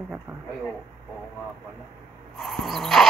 Ayo, oh.